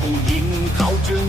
ผู้หญิงเขาจึง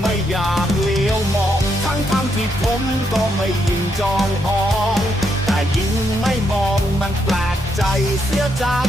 ไม่อยากเลี้ยวมอง ทั้งทางที่ผมก็ไม่ยิงจองหอง แต่ยิงไม่มองมันแปลกใจเสียจัง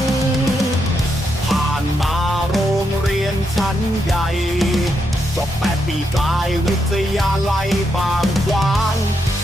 ผ่านมาโรงเรียนชั้นใหญ่จบแปดปีกลายวิทยาลัยบางขวาง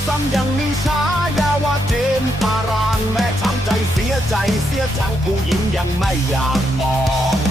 ซ้ำยังมีฉายาว่าเจนตารางแม่ช้ำใจเสียใจเสียจังผู้หญิงยังไม่อยากมอง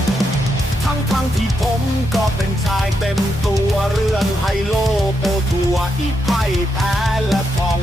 ทั้งทั้งๆที่ผมก็เป็นชายเต็มตัวเรื่องไฮโลโปทัวอีกไพ่แพ้และทอง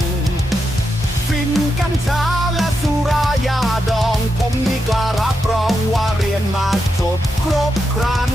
ฟินกัญชาและสุรายาดอง ผมนี่กล้ารับรองว่าเรียนมาจบครบครัน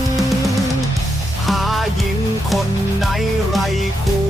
หาหญิงคนไหนไรคู่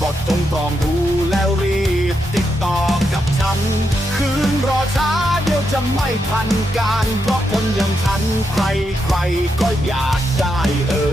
ก็จงตรองดูแล้วรีบติดต่อกับฉัน คืนรอช้า จะไม่ทันการ เพราะคนอย่างฉันใครใครๆก็อยากได้เอ่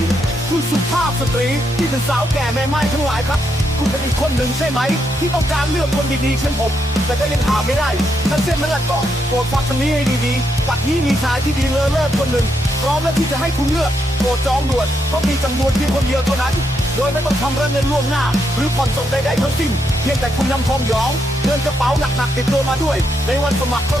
ยคุณสุภาพสตรีที่เป็นสาวแก่แม่ไม้ทั้งหลายครับ คุณเป็นอีกคนหนึ่งใช่ไหม ที่ต้องการเลือกคนดีๆเช่นผม แต่ก็ยังหาไม่ได้ถ้าเส้นนั้นละก็โปรดฟังทางนี้ให้ดีๆปัดนี้มีชายที่ดีเลอเลิศคนหนึ่งพร้อมแล้วที่จะให้คุณเลือกโปรดจองด่วนเพราะมีจำนวนเพียงคนเดียวเท่านั้น โดยไม่ต้องทำเรื่องเงินล่วงหน้า หรือผ่อนส่งใดๆทั้งสิ้น เพียงแต่คุณนำทองหยองเดินกระเป๋าหนักๆติดตัวมาด้วย ในวันสมัครเท่า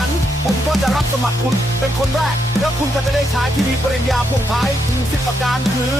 นั้น ผมก็จะรับสมัครคุณเป็นคนแรก แล้วคุณก็จะได้ใช้ที่มีปริญญาพ่วงท้ายถึงสิบประการคือ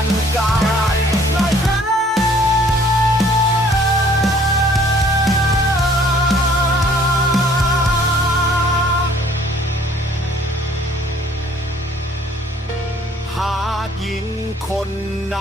ไม่ทันการหน่อยครับหากหญิงคนไหน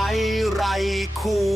ไรคู่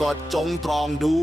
ก็จงตรองดู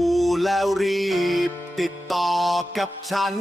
แล้วรีบติดต่อกับฉัน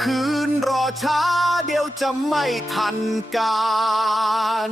คืนรอช้าเดี๋ยวจะไม่ทันการ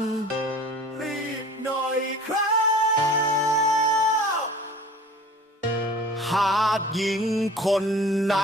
หาดหญิงคนไหน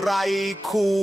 ไรคู่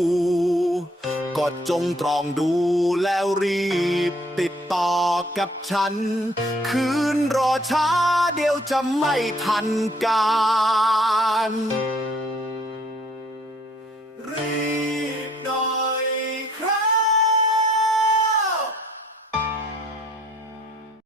ก็จงตรองดูแล้วรีบติดต่อกับฉัน คืนรอช้าเดี๋ยวจะไม่ทันการ